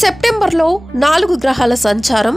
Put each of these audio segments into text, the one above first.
సెప్టెంబర్లో నాలుగు గ్రహాల సంచారం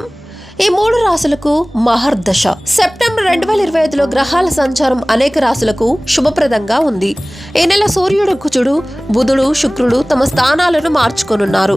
ఈ మూడు రాశులకు మహర్దశ సెప్టెంబర్ రెండు వేల ఇరవై ఐదులో గ్రహాల సంచారం అనేక రాశులకు శుభప్రదంగా ఉంది. ఈ నెల సూర్యుడు కుచుడు బుధుడు శుక్రుడు తమ స్థానాలను మార్చుకొనున్నారు.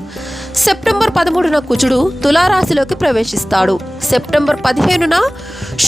సెప్టెంబర్ పదమూడున కుచుడు తులారాశిలోకి ప్రవేశిస్తాడు. సెప్టెంబర్ పదిహేనున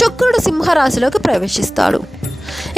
శుక్రుడు సింహరాశిలోకి ప్రవేశిస్తాడు.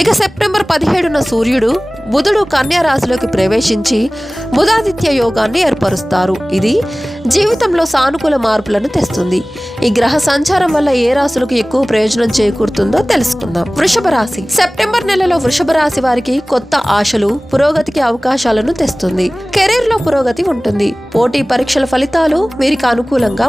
ఇక సెప్టెంబర్ పదిహేడున సూర్యుడు బుధుడు కన్యారాశిలోకి ప్రవేశించి బుధాదిత్య యోగాన్ని ఏర్పరుస్తారు. ఇది జీవితంలో సానుకూల మార్పులను తెస్తుంది. ఈ గ్రహ సంచారం వల్ల ఏ రాశులకు ఎక్కువ ప్రయోజనం చేకూరుతుందో తెలుసుకుందాం. వృషభ రాశి. సెప్టెంబర్ నెలలో వృషభ రాశి వారికి కొత్త ఆశలు పురోగతికి అవకాశాలను తెస్తుంది. కెరీర్లో పురోగతి ఉంటుంది. పోటీ పరీక్షల ఫలితాలు వీరికి అనుకూలంగా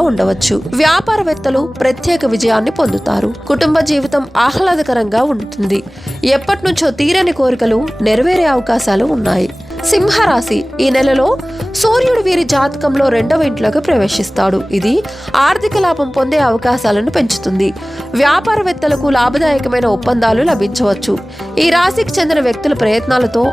ఉండవచ్చు. వ్యాపారవేత్తలు ప్రత్యేక విజయాన్ని పొందుతారు. కుటుంబ జీవితం ఆహ్లాదకరంగా ఉంటుంది. ఎప్పటి నుంచో తీరని కోరికలు నెరవేరే అవకాశాలు ఉన్నాయి. సింహరాశి. ఈ నెలలో సూర్యుడు వీరి జాతకంలో రెండవ ఇంట్లోకి ప్రవేశిస్తాడు. ఇది ఆర్థిక లాభం పొందే అవకాశాలను పెంచుతుంది. వ్యాపారవేత్తలకు లాభదాయకమైన ఒప్పందాలు లభించవచ్చు. ఈ రాశికి చెందిన వ్యక్తుల ప్రయత్నాలతో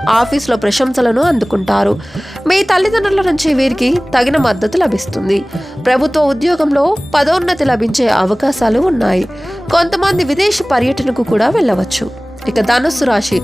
ఆఫీసులో ప్రశంసలను అందుకుంటారు. మీ తల్లిదండ్రుల నుంచి వీరికి తగిన మద్దతు లభిస్తుంది. ప్రభుత్వ ఉద్యోగంలో పదోన్నతి లభించే అవకాశాలు ఉన్నాయి. కొంతమంది విదేశీ పర్యటనకు కూడా వెళ్ళవచ్చు. ఇక ధనుస్సు రాశి.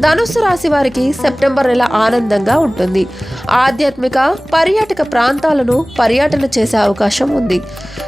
ధనుస్సు రాశి వారికి సెప్టెంబర్ నెల ఆనందంగా ఉంటుంది. ఆధ్యాత్మిక పర్యాటక ప్రాంతాలను పర్యటన చేసే అవకాశం ఉంది.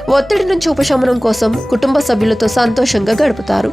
ఒత్తిడి నుంచి ఉపశమనం కోసం కుటుంబ సభ్యులతో సంతోషంగా గడుపుతారు.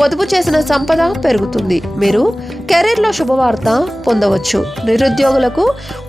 పొదుపు చేసిన సంపద పెరుగుతుంది. మీరు కెరీర్లో శుభవార్త పొందవచ్చు. నిరుద్యోగులకు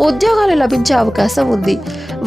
ఉద్యోగాలు లభించే అవకాశం ఉంది.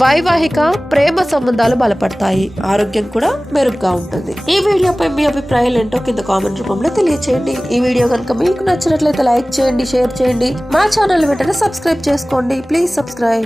వైవాహిక ప్రేమ సంబంధాలు బలపడతాయి. ఆరోగ్యం కూడా మెరుగ్గా ఉంటుంది. ఈ వీడియోపై మీ అభిప్రాయాలు ఏంటో కింద కామెంట్ రూపంలో తెలియచేయండి. ఈ వీడియో కనుక మీకు నచ్చినట్లయితే లైక్ చేయండి షేర్ చేయండి. మా ఛానల్ వెంటనే సబ్స్క్రైబ్ చేసుకోండి. Please subscribe.